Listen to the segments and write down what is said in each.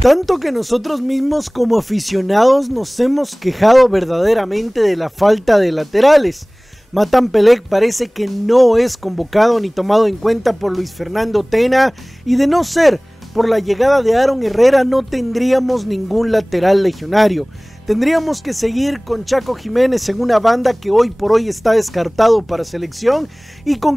Tanto que nosotros mismos como aficionados nos hemos quejado verdaderamente de la falta de laterales. Matan Pelec parece que no es convocado ni tomado en cuenta por Luis Fernando Tena y de no ser por la llegada de Aaron Herrera no tendríamos ningún lateral legionario. Tendríamos que seguir con Chaco Jiménez en una banda que hoy por hoy está descartado para selección y con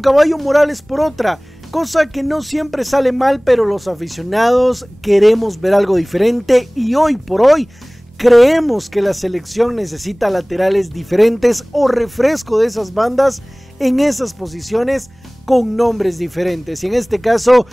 Caballo Morales por otra cosa que no siempre sale mal, pero los aficionados queremos ver algo diferente y hoy por hoy creemos que la selección necesita laterales diferentes o refresco de esas bandas en esas posiciones con nombres diferentes. Y en este caso,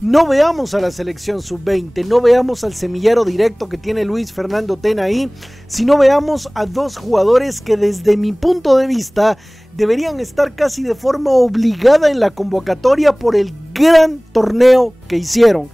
no veamos a la selección sub-20, no veamos al semillero directo que tiene Luis Fernando Tena ahí, sino veamos a dos jugadores que desde mi punto de vista deberían estar casi de forma obligada en la convocatoria por el gran torneo que hicieron.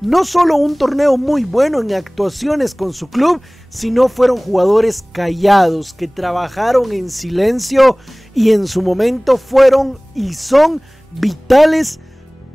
No solo un torneo muy bueno en actuaciones con su club, sino fueron jugadores callados que trabajaron en silencio y en su momento fueron y son vitales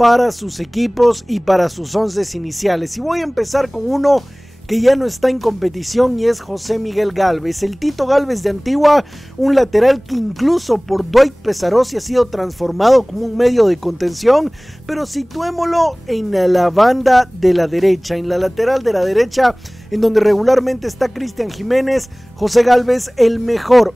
para sus equipos y para sus once iniciales. Y voy a empezar con uno que ya no está en competición y es José Miguel Galvez. El Tito Galvez de Antigua, un lateral que incluso por Dwight Pesarosi ha sido transformado como un medio de contención, pero situémoslo en la banda de la derecha, en la lateral de la derecha, en donde regularmente está Cristian Jiménez, José Galvez, el mejor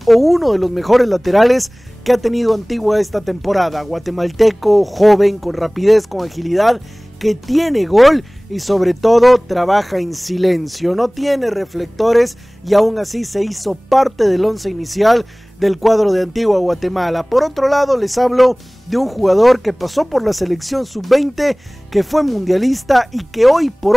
o uno de los mejores laterales que ha tenido Antigua esta temporada. Guatemalteco, joven, con rapidez, con agilidad, que tiene gol y sobre todo trabaja en silencio. No tiene reflectores y aún así se hizo parte del once inicial del cuadro de Antigua Guatemala. Por otro lado, les hablo de un jugador que pasó por la selección sub-20, que fue mundialista y que hoy por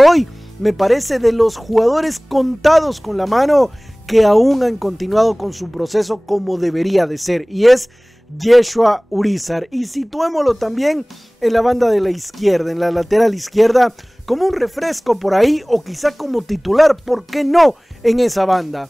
hoy me parece de los jugadores contados con la mano que aún han continuado con su proceso como debería de ser. Y es Yeshua Urizar. Y situémoslo también en la banda de la izquierda, en la lateral izquierda, como un refresco por ahí o quizá como titular, ¿por qué no? En esa banda.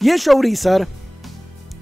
Yeshua Urizar,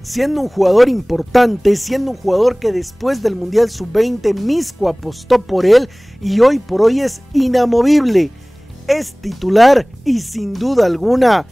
siendo un jugador importante, siendo un jugador que después del Mundial Sub-20 Misco apostó por él y hoy por hoy es inamovible. Es titular y sin duda alguna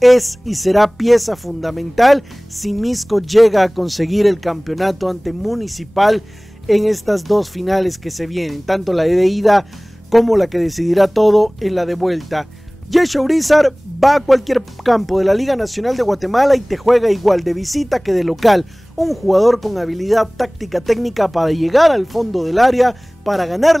es y será pieza fundamental si Misco llega a conseguir el campeonato ante Municipal en estas dos finales que se vienen, tanto la de ida como la que decidirá todo en la de vuelta. Yesha Urizar va a cualquier campo de la Liga Nacional de Guatemala y te juega igual de visita que de local. Un jugador con habilidad táctica técnica para llegar al fondo del área, para ganar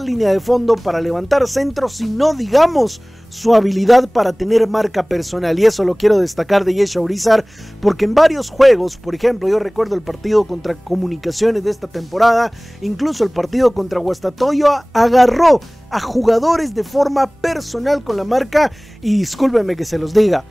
línea de fondo, para levantar centros y no digamos su habilidad para tener marca personal. Y eso lo quiero destacar de Yesha Urizar, porque en varios juegos, por ejemplo, yo recuerdo el partido contra Comunicaciones de esta temporada, incluso el partido contra Guastatoyo, agarró a jugadores de forma personal con la marca. Y discúlpenme que se los diga,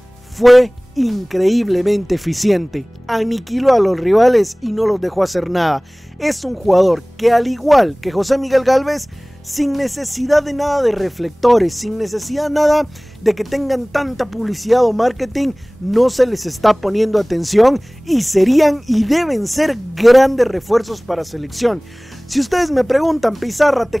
fue increíblemente eficiente. Aniquiló a los rivales y no los dejó hacer nada. Es un jugador que al igual que José Miguel Galvez sin necesidad de nada de reflectores, sin necesidad nada de que tengan tanta publicidad o marketing, no se les está poniendo atención y serían y deben ser grandes refuerzos para selección. Si ustedes me preguntan, Pizarra, ¿te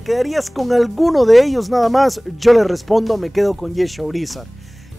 quedarías con alguno de ellos nada más? Yo les respondo, me quedo con Yesha Urizar.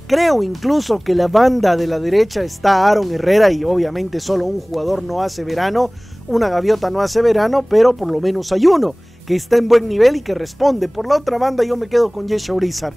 Creo incluso que la banda de la derecha está Aaron Herrera y obviamente solo un jugador no hace verano, una gaviota no hace verano, pero por lo menos hay uno que está en buen nivel y que responde. Por la otra banda yo me quedo con Yesha Urizar.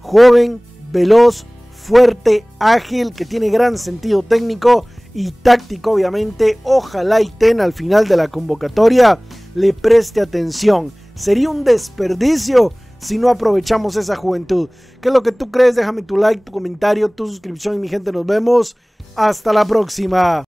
Joven, veloz, fuerte, ágil, que tiene gran sentido técnico y táctico obviamente. Ojalá y Ten al final de la convocatoria le preste atención. Sería un desperdicio si no aprovechamos esa juventud. ¿Qué es lo que tú crees? Déjame tu like, tu comentario, tu suscripción y mi gente nos vemos. Hasta la próxima.